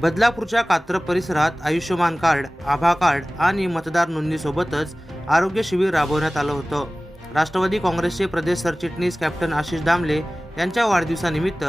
बदलापूरच्या कात्र परिसरात आयुष्यमान कार्ड आभा कार्ड आणि मतदार नोंदणीसोबतच आरोग्य शिबिर राबवण्यात आलं होतं. राष्ट्रवादी काँग्रेसचे प्रदेश सरचिटणीस कॅप्टन आशिष दामले यांच्या वाढदिवसानिमित्त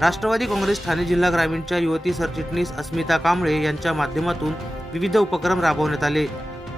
राष्ट्रवादी काँग्रेस ठाणे जिल्हा ग्रामीणच्या युवती सरचिटणीस अस्मिता कांबळे यांच्या माध्यमातून विविध उपक्रम राबवण्यात आले.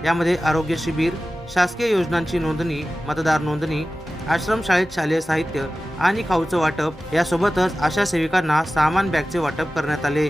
यामध्ये आरोग्य शिबिर शासकीय योजनांची नोंदणी मतदार नोंदणी आश्रमशाळेत शालेय साहित्य आणि खाऊचं वाटप यासोबतच आशा सेविकांना सामान बॅगचे वाटप करण्यात आले.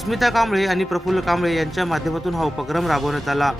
स्मिता कांबळे आणि प्रफुल्ल कांबळे यांच्या माध्यमातून हा उपक्रम राबवण्यात आला.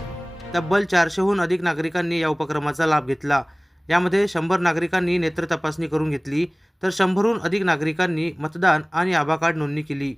तब्बल चारशेहून अधिक नागरिकांनी या उपक्रमाचा लाभ घेतला. यामध्ये शंभर नागरिकांनी नेत्र तपासणी करून घेतली तर शंभरहून अधिक नागरिकांनी मतदान आणि आभा कार्ड नोंदणी केली.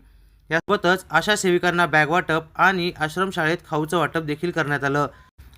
यासोबतच आशा सेविकांना बॅग वाटप आणि आश्रमशाळेत खाऊचं वाटप देखील करण्यात आलं.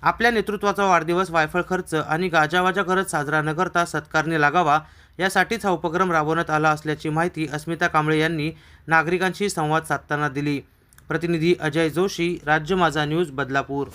आपल्या नेतृत्वाचा वाढदिवस वायफळ खर्च आणि गाजावाजा करत साजरा न करता सत्कारने लागावा यासाठीच हा उपक्रम राबवण्यात आला असल्याची माहिती अस्मिता कांबळे यांनी नागरिकांशी संवाद साधताना दिली. प्रतिनिधी अजय जोशी राज्य माझा न्यूज बदलापूर.